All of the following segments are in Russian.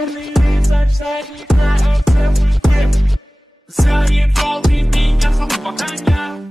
черный рыцарь, всадник на овце пульпы. Заебал ты меня, словно коня.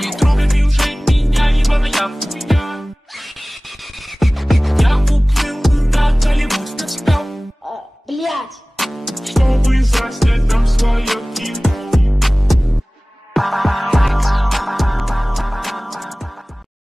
Не трогай ты уже меня, ебаная хуйня. Я уплыл, да, колебусь навсегда. Блять. Чтобы застрять.